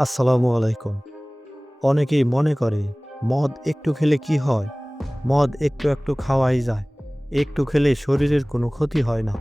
আসসালামু আলাইকুম। অনেকেই মনে করে, মদ একটু খেলে কি হয়? মদ একটু একটু খাওয়াই যায়। একটু খেলে শরীরের কোনো ক্ষতি হয় না।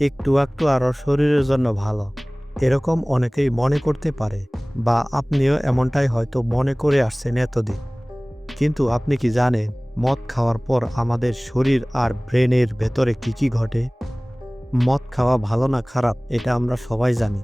একটু একটু আরও শরীরের জন্য ভালো। এরকম অনেকেই মনে করতে পারে, বা আপনিও এমনটাই হয়তো মনে করে আসছেন এতদিন। কিন্তু আপনি কি জানেন, মদ খাওয়ার পর আমাদের শরীর আর ব্রেনের ভেতরে কি কি ঘটে? মদ খাওয়া ভালো না খারাপ, এটা আমরা সবাই জানি।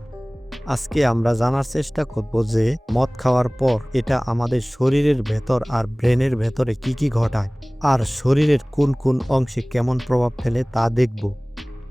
আজকে আমরা জানার চেষ্টা করব যে মদ খাওয়ার পর এটা আমাদের শরীরের ভেতর আর ব্রেনের ভেতরে কি কি ঘটায়, আর শরীরের কোন কোন অংশে কেমন প্রভাব ফেলে তা দেখব।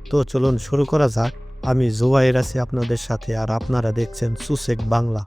তো চলুন শুরু করা যাক। আমি জোয়াইর আছি আপনাদের সাথে আর আপনারা দেখছেন সুসেক বাংলা।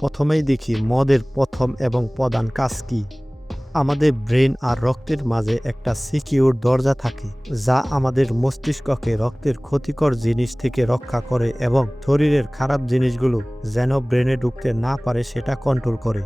প্রথমেই দেখি মদের প্রথম এবং প্রধান কাজ কি। আমাদের ব্রেন আর রক্তের মাঝে একটা সিকিউর দরজা থাকে, যা আমাদের মস্তিষ্ককে রক্তের ক্ষতিকর জিনিস থেকে রক্ষা করে এবং শরীরের খারাপ জিনিসগুলো যেন ব্রেনে ঢুকতে না পারে সেটা কন্ট্রোল করে।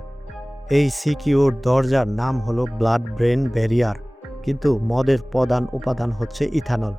এই সিকিউর দরজার নাম হলো ব্লাড ব্রেন ব্যারিয়ার, কিন্তু মদের প্রধান উপাদান হচ্ছে ইথানল।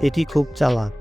এটি খুব চালাক।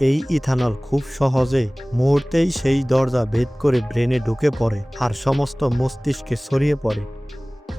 এই ইথানল খুব সহজে মুহূর্তেই সেই দরজা ভেদ করে ব্রেনে ঢুকে পড়ে আর সমস্ত মস্তিষ্কে ছড়িয়ে পড়ে।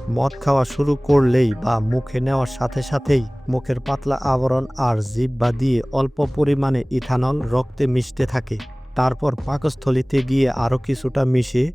মদ খাওয়া শুরু করলেই বা মুখে নেওয়ার সাথে সাথেই মুখের পাতলা আবরণ আর জিহ্বা দিয়ে অল্প পরিমাণে ইথানল রক্তে মিশতে থাকে। তারপর পাকস্থলিতে গিয়ে আরও কিছুটা মিশে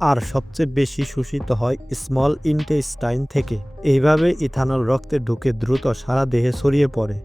আর সবচেয়ে বেশি শোষিত হয় স্মল ইন্টেস্টাইন থেকে। এইভাবে ইথানল রক্তে ঢুকে দ্রুত সারা দেহে ছড়িয়ে পড়ে।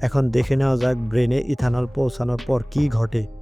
এখন দেখে নেওয়া যাক ব্রেনে ইথানল পৌঁছানোর পর কি ঘটে।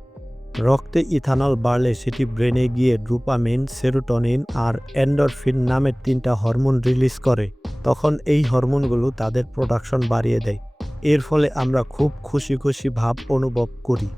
রক্তে ইথানল বাড়লে সেটি ব্রেনে গিয়ে ড্রুপামিন সেরোটনিন আর এন্ডরফিন নামের তিনটা হরমোন রিলিজ করে। তখন এই হরমোনগুলো তাদের প্রোডাকশন বাড়িয়ে দেয়। এর ফলে আমরা খুব খুশি খুশি ভাব অনুভব করি।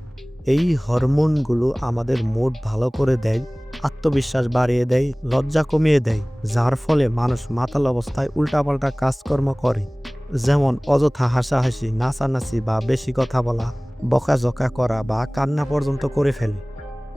এই হরমোনগুলো আমাদের মুড ভালো করে দেয়, আত্মবিশ্বাস বাড়িয়ে দেয়, লজ্জা কমিয়ে দেয়, যার ফলে মানুষ মাতাল অবস্থায় উল্টাপাল্টা কাজকর্ম করে। যেমন অযথা হাসাহাসি, নাচানাচি বা বেশি কথা বলা বকাঝকা করা বা কান্না পর্যন্ত করে ফেলে।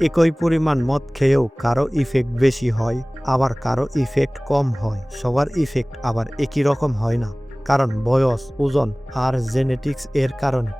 একই পরিমাণ মদ খেয়েও কারও ইফেক্ট বেশি হয়, আবার কারও ইফেক্ট কম হয়। সবার ইফেক্ট আবার একই রকম হয় না, কারণ বয়স, ওজন আর জেনেটিক্স এর কারণে।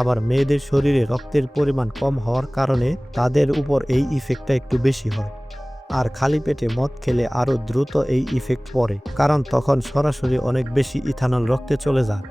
আবার মেয়েদের শরীরে রক্তের পরিমাণ কম হওয়ার কারণে তাদের উপর এই ইফেক্টটা একটু বেশি হয়। আর খালি পেটে মদ খেলে আরও দ্রুত এই ইফেক্ট পড়ে, কারণ তখন সরাসরি অনেক বেশি ইথানল রক্তে চলে যায়।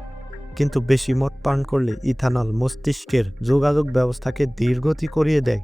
কিন্তু বেশি মদ পান করলে ইথানল মস্তিষ্কের যোগাযোগ ব্যবস্থাকে ধীরগতি করিয়ে দেয়।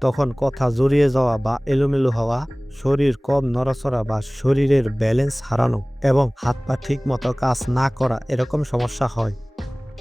তখন কথা জড়িয়ে যাওয়া বা এলোমেলো হওয়া, শরীর কম নড়াচড়া বা শরীরের ব্যালেন্স হারানো এবং হাত পা ঠিক মতো কাজ না করা এরকম সমস্যা হয়।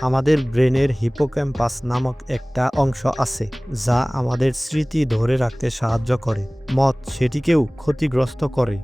আমাদের ব্রেনের হিপোক্যাম্পাস নামক একটা অংশ আছে, যা আমাদের স্মৃতি ধরে রাখতে সাহায্য করে। মদ সেটিকেও ক্ষতিগ্রস্ত করে।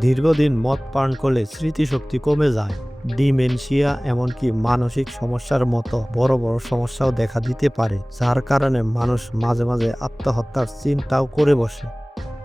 দীর্ঘদিন মদ পান করলে স্মৃতিশক্তি কমে যায়। ডিমেনশিয়া এমনকি মানসিক সমস্যার মতো বড় বড় সমস্যাও দেখা দিতে পারে, যার কারণে মানুষ মাঝে মাঝে আত্মহত্যার চিন্তাও করে বসে।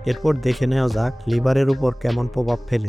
এরপর দেখে নেওয়া যাক লিভারের উপর কেমন প্রভাব ফেলে।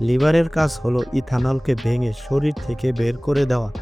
লিভারের কাজ হলো ইথানলকে ভেঙে শরীর থেকে বের করে দেওয়া।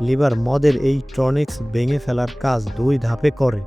লিভার মদের এই ট্রনিক্স ভেঙে ফেলার কাজ দুই ধাপে করে।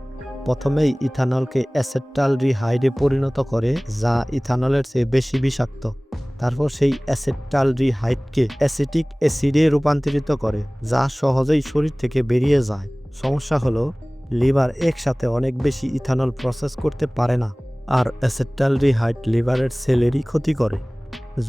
প্রথমেই ইথানলকে অ্যাসেটাল রিহাইডে পরিণত করে, যা ইথানলের চেয়ে বেশি বিষাক্ত। তারপর সেই অ্যাসেটালরিহাইডকে অ্যাসিটিক অ্যাসিডে রূপান্তরিত করে, যা সহজেই শরীর থেকে বেরিয়ে যায়। সমস্যা হলো, লিভার একসাথে অনেক বেশি ইথানল প্রসেস করতে পারে না, আর অ্যাসেটালরিহাইড লিভারের সেলেরই ক্ষতি করে।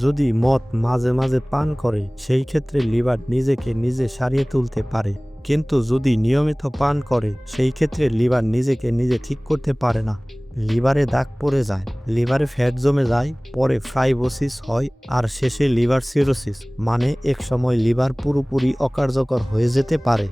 যদি মদ মাঝে মাঝে পান করে, সেই ক্ষেত্রে লিভার নিজেকে নিজে সারিয়ে তুলতে পারে। কিন্তু যদি নিয়মিত পান করে, সেই ক্ষেত্রে লিভার নিজেকে নিজে ঠিক করতে পারে না। লিভারে দাগ পড়ে যায়, লিভারে ফ্যাট জমে যায়, পরে ফ্রাইবোসিস হয় আর শেষে লিভার সিরোসিস মানে এক সময় লিভার পুরোপুরি অকার্যকর হয়ে যেতে পারে।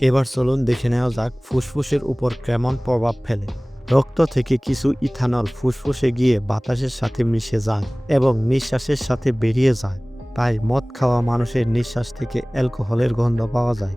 এবার চলুন দেখে নেওয়া যাক ফুসফুসের উপর কেমন প্রভাব ফেলে। রক্ত থেকে কিছু ইথানল ফুসফুসে গিয়ে বাতাসের সাথে মিশে যায় এবং নিঃশ্বাসের সাথে বেরিয়ে যায়। তাই মদ খাওয়া মানুষের নিঃশ্বাস থেকে অ্যালকোহলের গন্ধ পাওয়া যায়।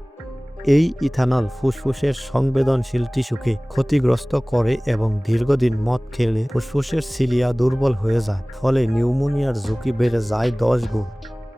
এই ইথানল ফুসফুসের সংবেদনশীল টিস্যুকে ক্ষতিগ্রস্ত করে এবং দীর্ঘদিন মদ খেলে ফুসফুসের সিলিয়া দুর্বল হয়ে যায়, ফলে নিউমোনিয়ার ঝুঁকি বেড়ে যায় দশ গুণ।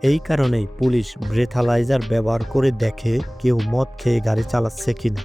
এই কারণেই পুলিশ ব্রেথালাইজার ব্যবহার করে দেখে কেউ মদ খেয়ে গাড়ি চালাচ্ছে কিনা।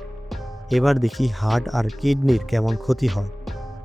এবার দেখি হার্ট আর কিডনির কেমন ক্ষতি হয়।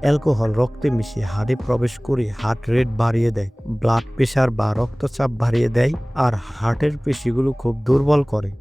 অ্যালকোহল রক্তে মিশিয়ে হাড়ে প্রবেশ করে হার্ট রেট বাড়িয়ে দেয়, ব্লাড প্রেশার বা রক্তচাপ বাড়িয়ে দেয়, আর হার্টের পেশিগুলো খুব দুর্বল করে।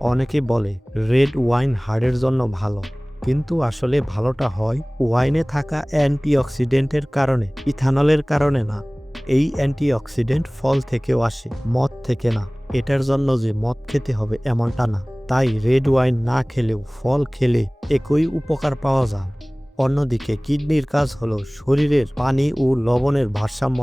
অনেকে বলে, রেড ওয়াইন হার্টের জন্য ভালো। কিন্তু আসলে ভালোটা হয় ওয়াইনে থাকা অ্যান্টিঅক্সিডেন্টের কারণে, ইথানলের কারণে না। এই অ্যান্টিঅক্সিডেন্ট ফল থেকেও আসে, মদ থেকে না। এটার জন্য যে মদ খেতে হবে এমনটা না। তাই রেড ওয়াইন না খেলেও ফল খেলে একই উপকার পাওয়া যায়। অন্যদিকে কিডনির কাজ হলো শরীরের পানি ও লবণের ভারসাম্য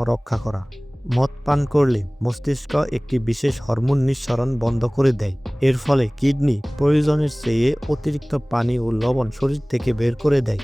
রক্ষা করা। মদ পান করলে মস্তিষ্ক একটি বিশেষ হরমোন নিঃসরণ বন্ধ করে দেয়। এর ফলে কিডনি প্রয়োজনের চেয়ে অতিরিক্ত পানি ও লবণ শরীর থেকে বের করে দেয়।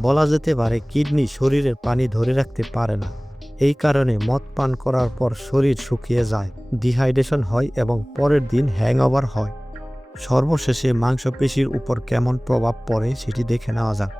বলা যেতে পারে কিডনি শরীরের পানি ধরে রাখতে পারে না। এই কারণে মদ পান করার পর শরীর শুকিয়ে যায়, ডিহাইড্রেশন হয় এবং পরের দিন হ্যাংওভার হয়। সর্বশেষে মাংসপেশির উপর কেমন প্রভাব পড়ে সেটি দেখে নেওয়া যাক।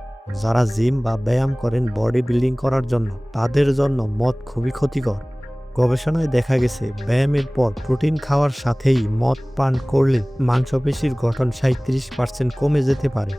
যারা জিম বা ব্যায়াম করেন বডি বিল্ডিং করার জন্য, তাদের জন্য মদ খুবই ক্ষতিকর। গবেষণায় দেখা গেছে, ব্যায়ামের পর প্রোটিন খাওয়ার সাথেই মদ পান করলে মাংসপেশির গঠন সাঁত্রিশ পার্সেন্ট কমে যেতে পারে।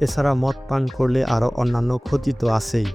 এছাড়া মদ পান করলে আরও অন্যান্য ক্ষতি তো আছেই।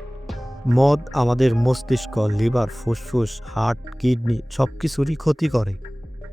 মদ আমাদের মস্তিষ্ক, লিভার, ফুসফুস, হার্ট, কিডনি সব কিছুরই ক্ষতি করে।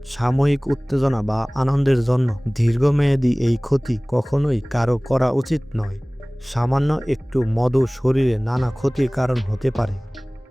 সাময়িক উত্তেজনা বা আনন্দের জন্য দীর্ঘমেয়াদী এই ক্ষতি কখনোই কারও করা উচিত নয়। সামান্য একটু মদও শরীরে নানা ক্ষতির কারণ হতে পারে।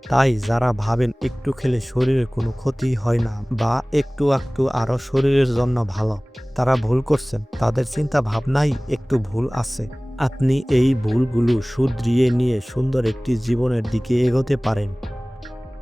তাই যারা ভাবেন একটু খেলে শরীরে কোনো ক্ষতি হয় না বা একটু একটু আরও শরীরের জন্য ভালো, তারা ভুল করছেন। তাদের চিন্তা ভাবনাই একটু ভুল আছে। আপনি এই ভুলগুলো শুধরিয়ে নিয়ে সুন্দর একটি জীবনের দিকে এগোতে পারেন।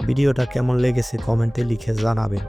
ভিডিওটা কেমন লেগেছে কমেন্টে লিখে জানাবেন।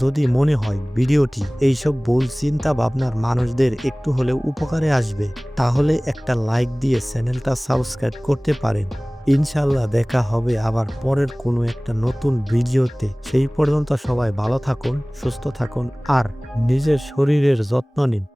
যদি মনে হয় ভিডিওটি এইসব ভুল চিন্তা ভাবনার মানুষদের একটু হলেও উপকারে আসবে, তাহলে একটা লাইক দিয়ে চ্যানেলটা সাবস্ক্রাইব করতে পারেন। ইনশাল্লাহ দেখা হবে আবার পরের কোনো একটা নতুন ভিডিওতে। সেই পর্যন্ত সবাই ভালো থাকুন, সুস্থ থাকুন আর নিজের শরীরের যত্ন নিন।